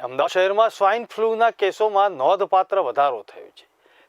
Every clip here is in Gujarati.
અમદાવાદ શહેરમાં સ્વાઇન ફ્લૂના કેસોમાં નોંધપાત્ર વધારો થયો છે.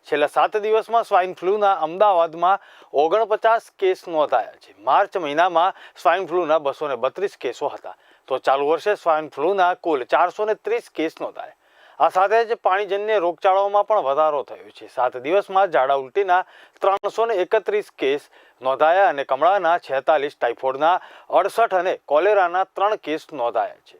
છેલ્લા સાત દિવસમાં સ્વાઇન ફ્લૂના અમદાવાદમાં ઓગણપચાસ કેસ નોંધાયા છે. માર્ચ મહિનામાં સ્વાઇન ફ્લૂના બસો બત્રીસ કેસો હતા. તો ચાલુ વર્ષે સ્વાઇન ફ્લૂના કુલ ચારસો ને ત્રીસ કેસ નોંધાયા. આ સાથે જ પાણીજન્ય રોગચાળાઓમાં પણ વધારો થયો છે. સાત દિવસમાં ઝાડા ઉલટીના ત્રણસો એકત્રીસ કેસ નોંધાયા અને કમળાના છેતાલીસ ટાઇફોઇડના અડસઠ અને કોલેરાના ત્રણ કેસ નોંધાયા છે.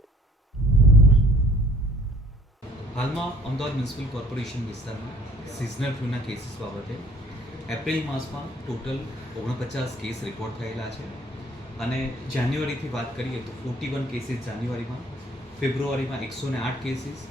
હાલમાં અમદાવાદ મ્યુનિસિપલ કોર્પોરેશન વિસ્તારમાં સિઝનલ ફ્લૂના કેસીસ બાબતે એપ્રિલ માસમાં ટોટલ ઓગણપચાસ કેસ રિપોર્ટ થયેલા છે. અને જાન્યુઆરીથી વાત કરીએ તો ફોર્ટી વન કેસીસ જાન્યુઆરીમાં, ફેબ્રુઆરીમાં એકસો ને આઠ કેસીસ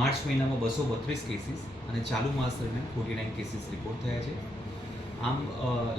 માર્ચ મહિનામાં બસો બત્રીસ કેસીસ અને ચાલુ માસ દરમિયાન ફોર્ટી નાઇન કેસીસ રિપોર્ટ થયા છે. આમ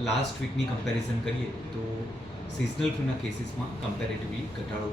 લાસ્ટ વીકની કમ્પેરિઝન કરીએ તો સિઝનલ ફ્લૂના કેસીસમાં કમ્પેરેટિવલી ઘટાડો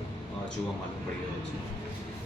જોવા માલુમ પડી રહ્યો છે.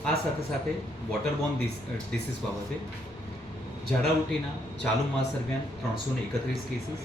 આ સાથે સાથે વોટરબોર્ન ડિસીઝ બાબતે ઝાડા ચાલુ માસ દરમિયાન ત્રણસો ને એકત્રીસ કેસીસ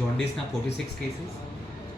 જોન્ડિસના ફોર્ટી સિક્સ કેસીસ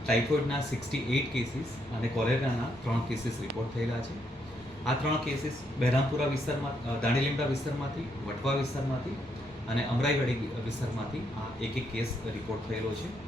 ટાઇફોઇડના સિક્સટી એઇટ કેસીસ અને કોલેરાના ત્રણ કેસીસ રિપોર્ટ થયેલા છે. આ ત્રણ કેસીસ બહેરામપુરા વિસ્તારમાં દાણીલીમડા વિસ્તારમાંથી, વટવા વિસ્તારમાંથી અને અમરાઈવાડી વિસ્તારમાંથી આ એક એક કેસ રિપોર્ટ થયેલો છે.